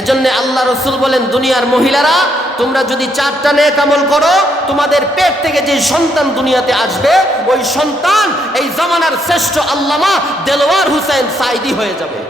এজন্য আল্লাহ রসুল বলেন, দুনিয়ার মহিলারা, তোমরা যদি চারটা নেক আমল করো, তোমাদের পেট থেকে যে সন্তান দুনিয়াতে আসবে, ওই সন্তান এই জামানার শ্রেষ্ঠ আল্লামা দেলোয়ার হুসেন সাইদি হয়ে যাবে।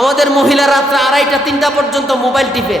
আমাদের মহিলা রাত্রে আড়াইটা, তিনটা পর্যন্ত মোবাইল টিপে।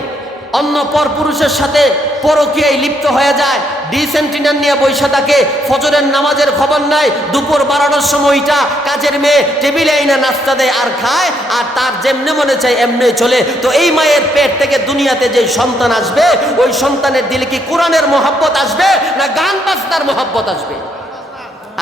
অন্য পর পুরুষের সাথে পরকীয়ায় লিপ্ত হয়ে যায়। ডিসেন্টিনার নিয়ে বৈশা থাকে, ফজরের নামাজের খবর নাই, দুপুর বারোটার সময়টা কাজের মেয়ে টেবিলে আইনা নাস্তা দেয় আর খায়, আর তার যেমনে মনে চায় এমনি চলে। তো এই মায়ের পেট থেকে দুনিয়াতে যে সন্তান আসবে, ওই সন্তানের দিলে কি কোরআনের মহাব্বত আসবে, না গান বাজনার মহাব্বত আসবে?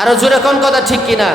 আরও জোরে কোন কথা ঠিক কিনা?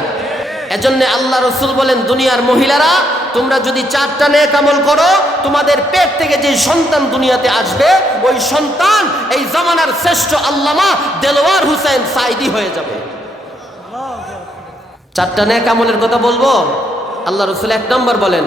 এজন্য আল্লাহ রসুল বলেন, দুনিয়ার মহিলারা তোমরা যদি চারটা নেক আমল করো তোমাদের পেট থেকে যে সন্তান দুনিয়াতে আসবে ওই সন্তান এই জামানার শ্রেষ্ঠ আল্লামা দেলোয়ার হুসেন সাইদি হয়ে যাবে চারটা নেক আমলের কথা বলবো আল্লাহ রসুল এক নম্বর বলেন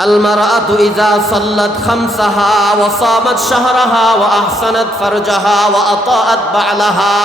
المرأة إذا صلت خمسها وصامت شهرها وأحسنت فرجها وأطاعت بعلها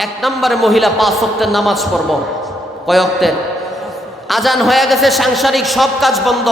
এক নম্বরে মহিলা পাঁচ ওয়াক্তের নামাজ পড়ব কয় ওয়াক্তের আজান হয়ে গেছে, সাংসারিক সব কাজ বন্ধ।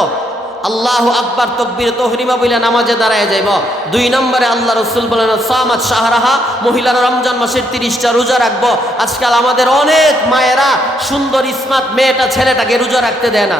আল্লাহ আকবার তকবির তহরিমা বইলা নামাজে দাঁড়ায় যাইব। দুই নম্বরে আল্লাহ রসুল বলেন সামাদ শাহরাহা, মহিলারা রমজান মাসের তিরিশটা রোজা রাখব। আজকাল আমাদের অনেক মায়েরা সুন্দর ইসমাত মেয়েটা ছেলেটাকে রোজা রাখতে দেয় না।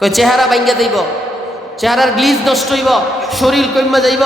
কই, চেহারা ভাঙ্গে যাইব, চেহারার গ্লিজ নষ্ট হইব, শরীর কইমা যাইব।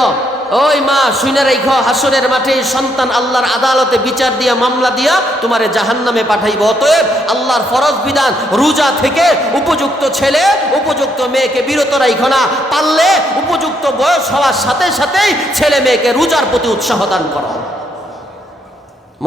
ওই মা শুনে রাইখ, হাসরের মাঠে সন্তান আল্লাহর আদালতে বিচার দিয়া, মামলা দিয়া তোমারে জাহান্নামে পাঠাইব। অতএব আল্লাহর ফরজ বিধান, রোজা থেকে উপযুক্ত ছেলে, উপযুক্ত মেয়েকে বিরত রাইখ না। পারলে উপযুক্ত বয়স হওয়ার সাথে সাথেই ছেলে মেয়েকে রোজার প্রতি উৎসাহ দান করো।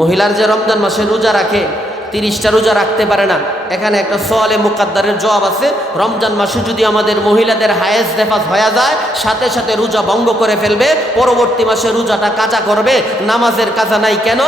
মহিলার যে রমজান মাসে রোজা রাখে তিরিশটা রোজা রাখতে পারে না। এখানে একটা সোয়ালে মুকাদ্দারের জবাব আছে, রমজান মাসে যদি আমাদের মহিলাদের হায়েস দেফাস হয়ে যায়, সাথে সাথে রোজা ভঙ্গ করে ফেলবে, পরবর্তী মাসে রোজাটা কাজা করবে, নামাজের কাজা নাই কেন?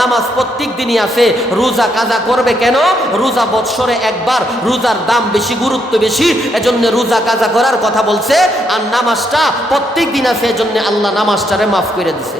নামাজ প্রত্যেক দিনই আছে, রোজা কাজা করবে কেন? রোজা বৎসরে একবার, রোজার দাম বেশি, গুরুত্ব বেশি, এজন্য রোজা কাজা করার কথা বলছে, আর নামাজটা প্রত্যেক দিন আছে, এজন্য আল্লাহ নামাজটারে মাফ করে দিছে।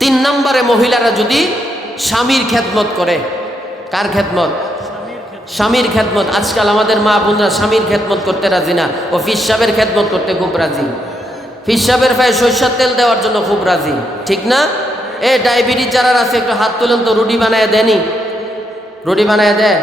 তিন নম্বরে মহিলারা যদি স্বামীর খেদমত করে। কার খেদমত? স্বামীর খেদমত। আজকাল আমাদের মা বোনরা স্বামীর খেদমত করতে রাজি না। ও ফিস সাহেবের খেদমত করতে খুব রাজি। ফিস সাহেবের পায়ে সরিষার তেল দেওয়ার জন্য খুব রাজি। ঠিক না? এ, ডায়াবেটিস যারা আছে, একটু হাত তুলেন তো, রুটি বানায় দেনি। রুটি বানায় দে।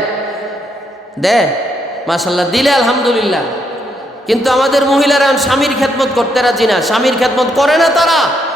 দে। মাসাল্লাহ দিলে আলহামদুলিল্লাহ। কিন্তু আমাদের মহিলারা স্বামীর খেদমত করতে রাজি না। স্বামীর খেদমত করে না তারা।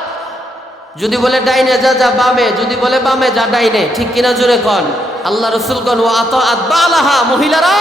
যদি বলে ডাইনে যা যা বামে, যদি বলে বামে যা ডাইনে, ঠিক কিনা জোরে কন? আল্লাহ রসুল কন ও আত আতবালাহা মহিলারা,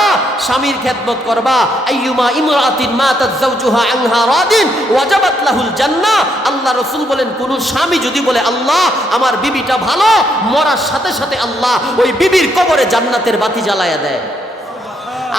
স্বামীর খেদমত করবা। আইয়ুমা ইমরাতিন মাতাত যাওজুহা আনহা রাদিন, ওয়াজাবাত লাহুল জান্নাহ আল্লাহ রসুল বলেন, কোন স্বামী যদি বলে, আল্লাহ, আমার বিবিটা ভালো, মরার সাথে সাথে আল্লাহ ওই বিবির কবরে জান্নাতের বাতি জ্বালায়া দেয়।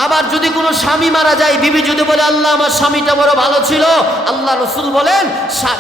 আবার যদি কোনো স্বামী মারা যায়, বিবি যদি বলে, আল্লাহ, আমার স্বামীটা বড় ভালো ছিল। আল্লাহ রসুল বলেন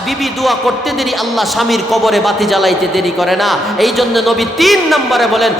বিবি দোয়া করতে দেরি, আল্লাহ স্বামীর কবরে বাতি জ্বালাইতে দেরি করে না। এই জন্য নবী তিন নম্বরে বলেন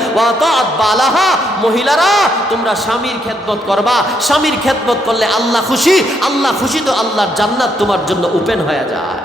বালাহা, মহিলারা, তোমরা স্বামীর খেদমত করবা। স্বামীর খেদমত করলে আল্লাহ খুশি আল্লাহ খুশি তো আল্লাহর জান্নাত তোমার জন্য ওপেন হয়ে যায়।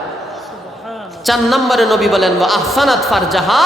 চার নম্বরে নবী বলেন আহসানাত ফারজাহা,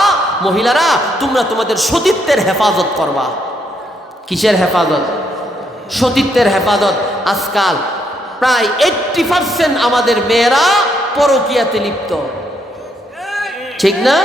মহিলারা, তোমরা তোমাদের সতীত্বের হেফাজত করবা। কিসের হেফাজত? সতীত্বের হেফাজত আজকাল। প্রায় এইট্টি পার্সেন্ট আমাদের মেয়েরা পরকিয়াতে লিপ্ত। ঠিক না?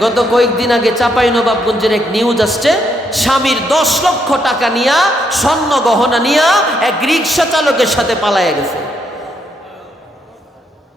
গত কয়েকদিন আগে চাপাই নবাবগঞ্জের এক নিউজ আসছে, স্বামীর দশ লক্ষ টাকা নিয়া, স্বর্ণ গহনা নিয়া এক রিক্সা চালকের সাথে পালাইয়া গেছে।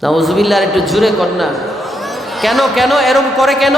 নাউজুবিল্লাহ একটু জুড়ে না। কেন কেন, এরম করে কেন?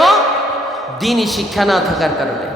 দিনই শিক্ষা না থাকার কারণে।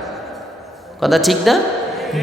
কথা ঠিক না?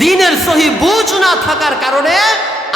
দিনের সহি বুঝ না থাকার কারণে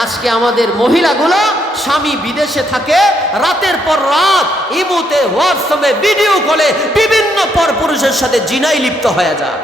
আজকে আমাদের মহিলাগুলো স্বামী বিদেশে থাকে, রাতের পর রাত ইমুতে হোয়াটসঅ্যাপে ভিডিও কলে বিভিন্ন পর পুরুষের সাথে জিনাই লিপ্ত হয়ে যায়।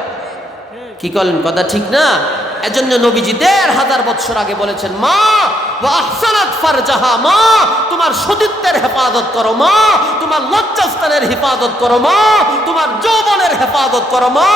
কি করেন? কথা ঠিক না? এজন্য নবীজি দেড় হাজার বছর আগে বলেছেন, মা আহসানাত ফারজাহা, মা, তোমার সতীত্বের হেফাজত করো, মা, তোমার লজ্জাস্থানের হেফাজত করো, মা, তোমার যৌবনের হেফাজত করো, মা।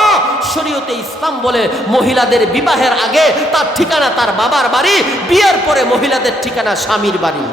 শরীয়তে ইসলাম বলে মহিলাদের বিবাহের আগে তার ঠিকানা তার বাবার বাড়ি, বিয়ের পরে মহিলাদের ঠিকানা স্বামীর বাড়ি।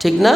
ঠিক না?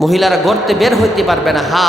মহিলারা গড়তে বের হইতে পারবে না, হা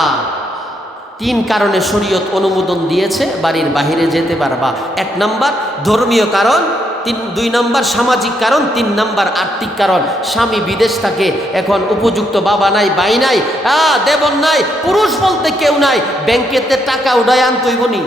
তিন কারণে শরীয়ত অনুমোদন দিয়েছে, বাড়ির বাহিরে যেতে পারবা। এক নাম্বার, ধর্মীয় কারণ, তিন, দুই নাম্বার, সামাজিক কারণ, তিন নাম্বার, আর্থিক কারণ। স্বামী বিদেশ থাকে, এখন উপযুক্ত বাবা নাই বাই নাই, আ দেবন নাই, পুরুষ বলতে কেউ নাই, ব্যাংকেতে টাকা উঠায় আনতইব নি।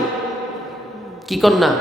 কি কর না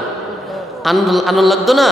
আনন্দ আনন্দ লাগতো না?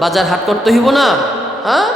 বাজার হাট করতে হইব না? হ্যাঁ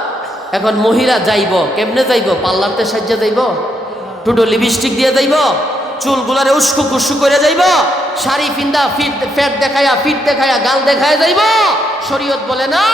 এখন মহিলা যাইব, কেমনে যাইব? পার্লারতে সাজ্জা যাইব? টুটো লিপস্টিক দিয়ে যাইব? চুলগুলারে উস্কু কুস্কু করে যাইব শাড়ি ফিন্দা ফিট ফ্যাট দেখায়া ফিট দেখায়া গাল দেখায়া যাইব। শরীয়ত বলে না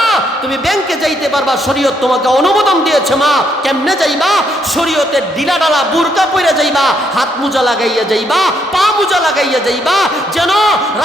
তুমি ব্যাংকে যাইতে পারবা শরীয়ত তোমাকে অনুমোদন দিয়েছে মা কেমনে যাইবা? শরীয়তের ডিলা ডালা বুরকা পরে যাইবা হাত মোজা লাগাইয়া যাইবা পা মোজা লাগাইয়া যাইবা যেন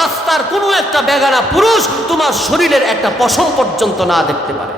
রাস্তার কোনো একটা বেগানা পুরুষ তোমার শরীরের একটা পশম পর্যন্ত না দেখতে পারে।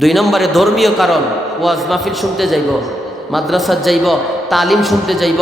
দুই নম্বরে ধর্মীয় কারণ ওয়াজ মাহফিল শুনতে যাইব। মাদ্রাসার যাইব, তালিম শুনতে যাইব,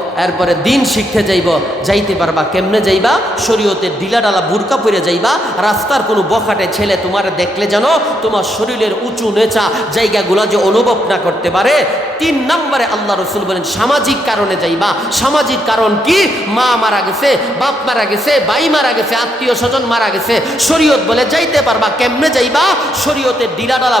এরপরে দিন শিখতে যাইব, যাইতে পারবা কেমনে যাইবা? শরীয়তের ডিলাডালা বুরকা পরে যাইবা, রাস্তার কোনো বখাটে ছেলে তোমার দেখলে জানো তোমার শরীরের উঁচু নেচা জায়গাগুলো যে অনুভব না করতে পারে তিন নম্বরে আল্লাহ রসুল বলেন, সামাজিক কারণে যাইবা। সামাজিক কারণ কি? মা মারা গেছে, বাপ মারা গেছে, বাই মারা গেছে, আত্মীয় স্বজন মারা গেছে। শরীয়ত বলে যাইতে পারবা, কেমনে যাইবা? শরীয়তের ডিলাডালা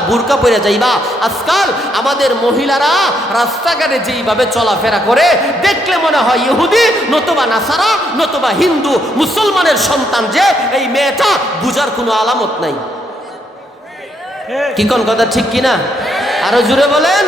বুরকা পরে যাইবা। আজকাল আমাদের মহিলারা রাস্তাঘাটে যেইভাবে চলাফেরা করে, দেখলে মনে হয় ইহুদি, নতুবা নাসারা, নতুবা হিন্দু, মুসলমানের সন্তান যে, এই মেয়েটা বুঝার কোনো আলামত নাই। কি কোন কথা ঠিক কিনা? আরও জুড়ে বলেন।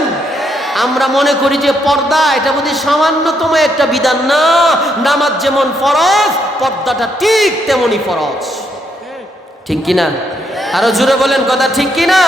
আমরা মনে করি যে পর্দা, এটা বোধহয় সামান্যতম একটা বিধান না। নামাজ যেমন ফরজ, পর্দাটা ঠিক তেমনই ফরজ। ঠিক কিনা? আরও জুড়ে বলেন কথা ঠিক কিনা?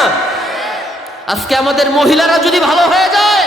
আজকে আমাদের মহিলারা যদি ভালো হয়ে যায়,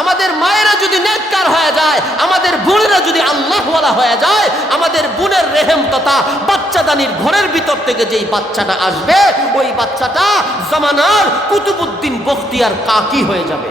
আমাদের মায়েরা যদি নেককার হয়ে যায়, আমাদের বোনেরা যদি আল্লাহওয়ালা হয়ে যায়, আমাদের বোনের রেহেম তথা বাচ্চাদানির ঘরের ভিতর থেকে যেই বাচ্চাটা আসবে, ওই বাচ্চাটা জামানার কুতুবুদ্দিন বখতিয়ার কাকি হয়ে যাবে।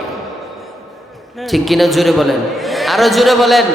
ঠিক কিনা জোরে বলেন। আরও জোরে বলেন।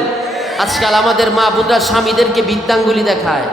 আজকাল আমাদের মা বোনরা স্বামীদেরকে বিদ্যাঙ্গুলি দেখায়।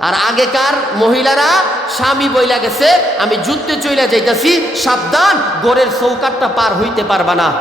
আর আগেকার মহিলারা স্বামী বইলা গেছে, আমি যুদ্ধে চইলা যাইতাছি, সাবধান, গোরের চৌকাটটা পার হইতে পারবা না।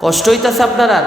কষ্ট হইতাছে আপনারা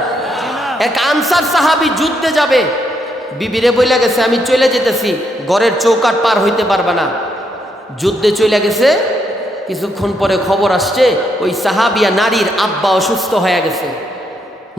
এক আনসার সাহাবি যুদ্ধে যাবে। বিবিরে বইলা গেছে, আমি চলে যেতেছি ঘরের চৌকাট পার হইতে পারবা না। যুদ্ধে চলে গেছে কিছুক্ষণ পরে খবর আসছে ওই সাহাবিয়া নারীর আব্বা অসুস্থ হয়ে গেছে।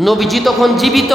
নবীজি তখন জীবিত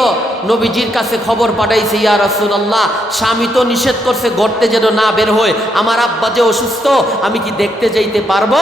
নবীজির কাছে খবর পাঠাইছে ইয়া রাসূলুল্লাহ স্বামী তো নিষেধ করছে গড়তে যেন না বের হয় আমার আব্বা যে অসুস্থ আমি কি দেখতে যাইতে পারব?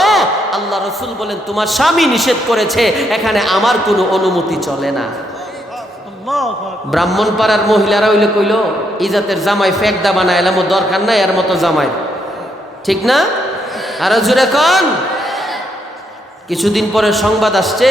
আল্লাহ রসুল বলেন তোমার স্বামী নিষেধ করেছে এখানে আমার কোনো অনুমতি চলে না। ব্রাহ্মণ পাড়ার মহিলারা হইলে কইল ইজাতের জামাই ফেকদা বানায় এলাম দরকার নাই এর মতো জামাই। ঠিক না? আরও জুড়ে কন। কিছুদিন পরে সংবাদ আসছে,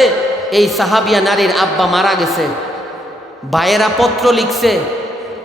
এই সাহাবিয়া নারীর আব্বা মারা গেছে। ভাইয়েরা পত্র লিখছে,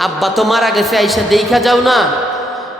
আব্বা তো মারা গেছে, আইসা দেখা যাও না।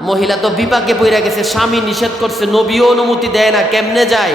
মহিলা তো বিপাকে পইরা গেছে, স্বামী নিষেধ করছে, নবীও অনুমতি দেয় না, কেমনে যায়?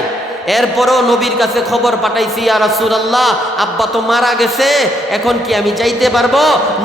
এরপরও নবীর কাছে খবর পাঠাইছি আর আল্লাহ আব্বা তো মারা গেছে, এখন কি আমি যাইতে পারব?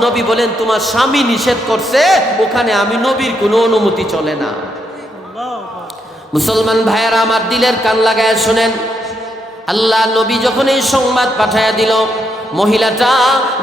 নবী বলেন, তোমার স্বামী নিষেধ করছে, ওখানে আমি নবীর কোনো অনুমতি চলে না। মুসলমান ভাইয়েরা, আমার দিলের কান লাগায় শোনেন। আল্লাহ নবী যখন এই সংবাদ পাঠাইয়া দিল, মহিলাটা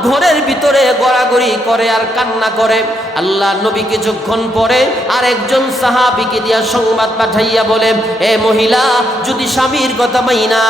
ঘরের ভিতরে গড়াগড়ি করে আর কান্না করে। আল্লাহ নবী কিছুক্ষণ পরে আর একজন সাহাবিকে দিয়া সংবাদ পাঠাইয়া বলে, এ মহিলা, যদি স্বামীর কথা মাইনা,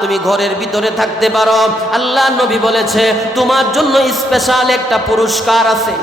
তুমি ঘরের ভিতরে থাকতে পারো। আল্লাহ নবী বলেছে, তোমার জন্য স্পেশাল একটা পুরস্কার আছে।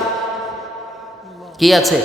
কি আছে?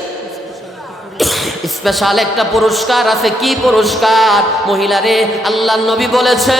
স্পেশাল একটা পুরস্কার আছে। কি পুরস্কার? মহিলারে, আল্লাহ নবী বলেছে,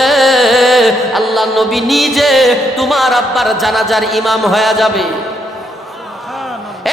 আল্লাহ নবী নিজে তোমার আব্বার জানাজার ইমাম হয়ে যাবে।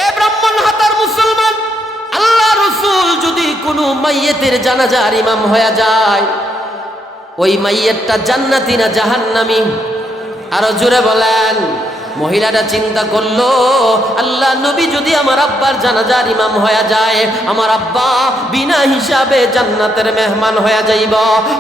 এ ব্রাহ্মণ হাতার মুসলমান, আল্লাহ রসুল যদি কোনো মাইয়েতের জানাজার ইমাম হয়ে যায়, ওই মাইয়েরটা জান্নাতি না জাহান্নামি? আরও জোরে বলেন। মহিলাটা চিন্তা করল, আল্লাহ নবী যদি আমার আব্বার জানাজার ইমাম হয়ে যায়, আমার আব্বা বিনা হিসাবে জান্নাতের মেহমান হয়ে যাইব।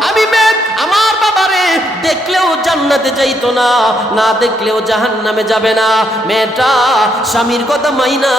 আমি আমার বাবারে দেখলেও জান্নাতে যাইতো না না দেখলেও জাহান নামে যাবে না। মেয়েটা স্বামীর কথা মাইনা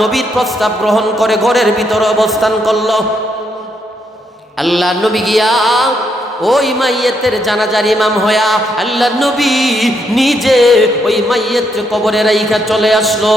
নবীর প্রস্তাব গ্রহণ করে ঘরের ভিতরে অবস্থান করল। আল্লাহ নবী গিয়া ওই মাইয়েতের জানাজার ইমাম হয়া আল্লাহ নবী নিজে ওই মাইয়েত কবরে রাইখা চলে আসলো।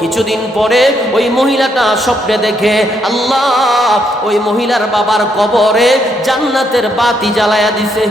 কিছুদিন পরে ওই মহিলাটা স্বপ্নে দেখে, আল্লাহ, ওই মহিলার বাবার কবরে জান্নাতের বাতি জ্বালায়া দিছে।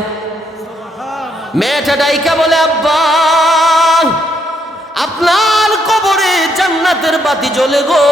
মেয়েটা ডাইকা বলে, আব্বা, আপনার কবরে জান্নাতের বাতি জ্বলে গো।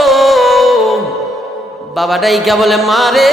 বাবা ডাইকা বলে মারে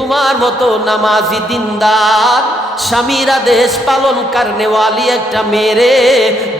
তোমার মতো নামাজি দিনদার, স্বামীর দেশ পালন কারণেওয়ালি একটা মেরে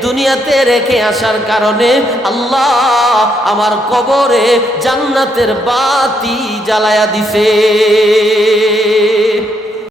দুনিয়াতে রেখে আসার কারণে আল্লাহ আমার কবরে জান্নাতের বাতি জ্বালায়া দিছে।